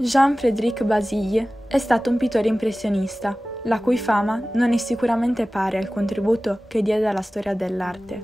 Jean-Frédéric Basile è stato un pittore impressionista, la cui fama non è sicuramente pari al contributo che diede alla storia dell'arte.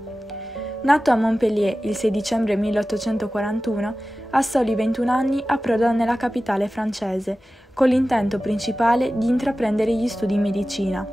Nato a Montpellier il 6 dicembre 1841, a soli 21 anni approdò nella capitale francese, con l'intento principale di intraprendere gli studi in medicina,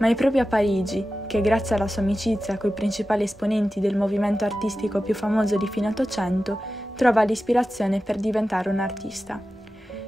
ma è proprio a Parigi che, grazie alla sua amicizia coi principali esponenti del movimento artistico più famoso di fine Ottocento, trova l'ispirazione per diventare un artista.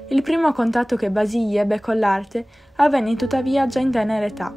Il primo contatto che Basile ebbe con l'arte avvenne tuttavia già in tenera età,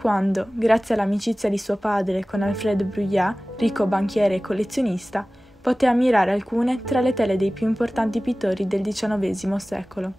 quando, grazie all'amicizia di suo padre con Alfred Bruyat, ricco banchiere e collezionista, poté ammirare alcune tra le tele dei più importanti pittori del XIX secolo.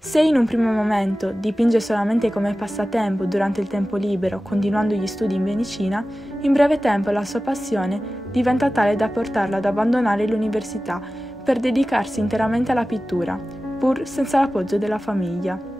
Se in un primo momento dipinge solamente come passatempo durante il tempo libero, continuando gli studi in medicina, in breve tempo la sua passione diventa tale da portarlo ad abbandonare l'università per dedicarsi interamente alla pittura, pur senza l'appoggio della famiglia.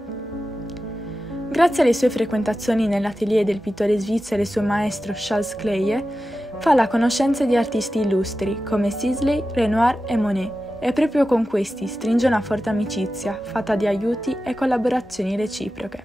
Grazie alle sue frequentazioni nell'atelier del pittore svizzero e suo maestro Charles Kleie, fa la conoscenza di artisti illustri come Sisley, Renoir e Monet e proprio con questi stringe una forte amicizia, fatta di aiuti e collaborazioni reciproche.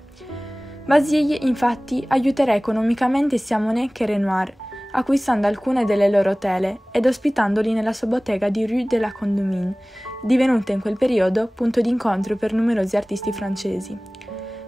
Basile infatti aiuterà economicamente sia Monet che Renoir, acquistando alcune delle loro tele ed ospitandoli nella sua bottega di Rue de la Condamine, divenuta in quel periodo punto d'incontro per numerosi artisti francesi.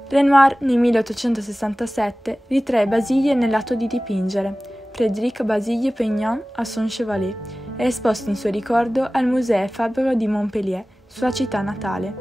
Renoir nel 1867 ritrae Basile nell'atto di dipingere, Frédéric Basile Peignan a son chevalet, è esposto in suo ricordo al Musée Fabre di Montpellier, sua città natale.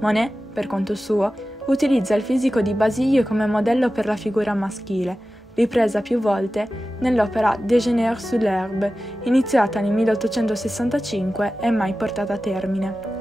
Monet, per conto suo, utilizza il fisico di Basile come modello per la figura maschile, ripresa più volte nell'opera Déjeuner sur l'herbe, iniziata nel 1865 e mai portata a termine.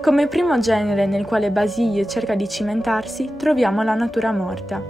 Come primo genere nel quale Basile cerca di cimentarsi, troviamo la natura morta.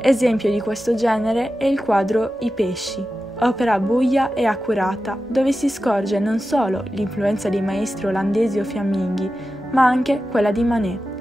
Esempio di questo genere è il quadro I pesci, opera buia e accurata, dove si scorge non solo l'influenza dei maestri olandesi o fiamminghi, ma anche quella di Manet.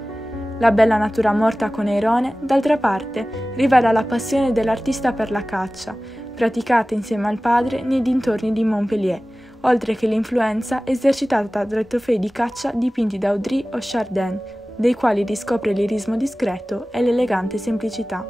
La bella natura morta con Eirone, d'altra parte, rivela la passione dell'artista per la caccia, praticata insieme al padre nei dintorni di Montpellier, oltre che l'influenza esercitata dai trofei di caccia dipinti da Audry o Chardin, dei quali riscopre l'irismo discreto e l'elegante semplicità.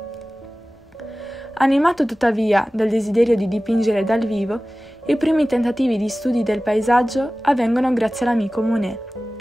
Animato tuttavia dal desiderio di dipingere dal vivo, i primi tentativi di studi del paesaggio avvengono grazie all'amico Monet.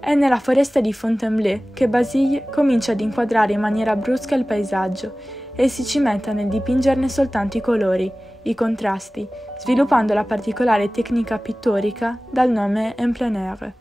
È nella foresta di Fontainebleau che Basile comincia ad inquadrare in maniera brusca il paesaggio e si cimenta nel dipingerne soltanto i colori, i contrasti, sviluppando la particolare tecnica pittorica dal nome en plein air.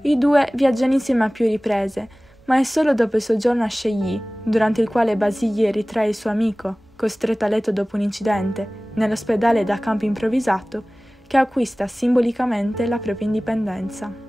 I due viaggiano insieme a più riprese, ma è solo dopo il soggiorno a Cheilly, durante il quale Basile ritrae il suo amico, costretto a letto dopo un incidente, nell'ospedale da campo improvvisato, che acquista simbolicamente la propria indipendenza.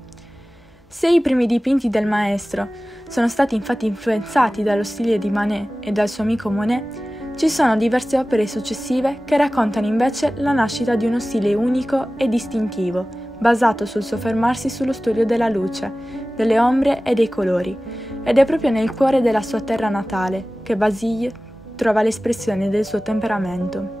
Se i primi dipinti del maestro sono stati infatti influenzati dallo stile di Manet e dal suo amico Monet, ci sono diverse opere successive che raccontano invece la nascita di uno stile unico e distintivo, basato sul soffermarsi sullo studio della luce, delle ombre e dei colori, ed è proprio nel cuore della sua terra natale che Basile trova l'espressione del suo temperamento.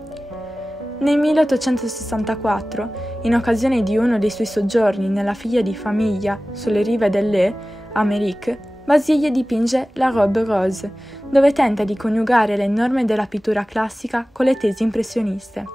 Nel 1864, in occasione di uno dei suoi soggiorni nella figlia di famiglia sulle rive dell'E, a Méric, Basile dipinge La robe rose, dove tenta di coniugare le norme della pittura classica con le tesi impressioniste.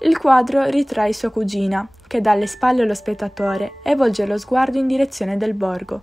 Il quadro ritrae sua cugina, che dà alle spalle allo spettatore e volge lo sguardo in direzione del borgo.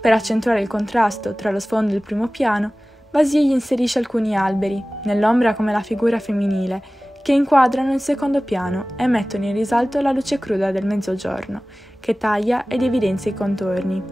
Per accentuare il contrasto tra lo sfondo e il primo piano, Basile inserisce alcuni alberi, nell'ombra come la figura femminile, che inquadrano il secondo piano e mettono in risalto la luce cruda del mezzogiorno, che taglia ed evidenzia i contorni.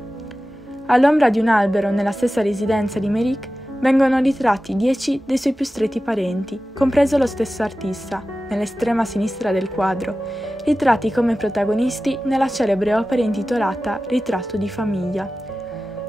All'ombra di un albero nella stessa residenza di Méric vengono ritratti dieci dei suoi più stretti parenti, compreso lo stesso artista, nell'estrema sinistra del quadro, ritratti come protagonisti nella celebre opera intitolata Ritratto di famiglia.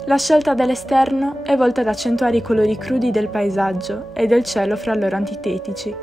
La scelta dell'esterno è volta ad accentuare i colori crudi del paesaggio e del cielo fra loro antitetici.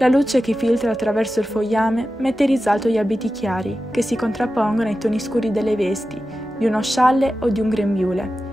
La luce che filtra attraverso il fogliame mette in risalto gli abiti chiari, che si contrappongono ai toni scuri delle vesti, di uno scialle o di un grembiule.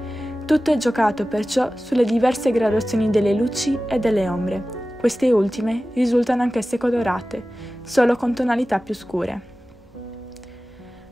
Tutto è giocato perciò sulle diverse gradazioni delle luci e delle ombre. Queste ultime risultano anch'esse colorate, solo con tonalità più scure.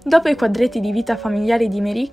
Dopo i quadretti di vita familiari di Méric,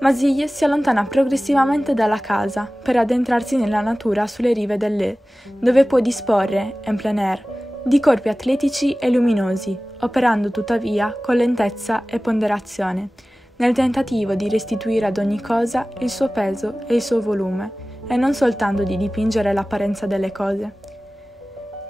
Masiglie si allontana progressivamente dalla casa per addentrarsi nella natura sulle rive dell'E, dove può disporre, en plein air, di corpi atletici e luminosi, operando tuttavia con lentezza e ponderazione, nel tentativo di restituire ad ogni cosa il suo peso e il suo volume, e non soltanto di dipingere l'apparenza delle cose.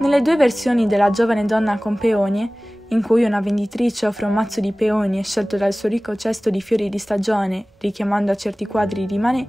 Nelle due versioni della giovane donna con peonie, in cui una venditrice offre un mazzo di peonie scelto dal suo ricco cesto di fiori di stagione, richiamando a certi quadri di Manet,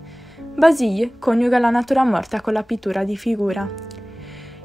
Basile coniuga la natura morta con la pittura di figura.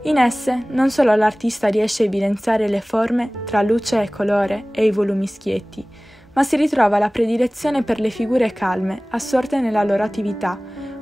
In esse non solo l'artista riesce a evidenziare le forme tra luce e colore e i volumi schietti, ma si ritrova la predilezione per le figure calme, assorte nella loro attività,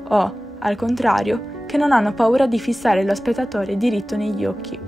o, al contrario, che non hanno paura di fissare lo spettatore diritto negli occhi.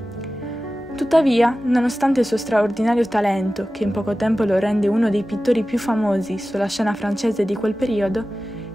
Tuttavia, nonostante il suo straordinario talento, che in poco tempo lo rende uno dei pittori più famosi sulla scena francese di quel periodo,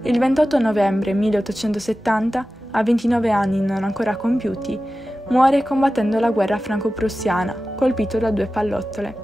il 28 novembre 1870, a 29 anni non ancora compiuti, muore combattendo la guerra franco-prussiana, colpito da due pallottole.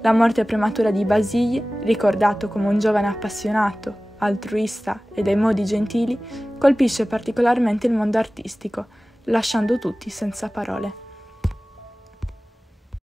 La morte prematura di Basile, ricordato come un giovane appassionato, altruista e dai modi gentili, colpisce particolarmente il mondo artistico, lasciando tutti senza parole.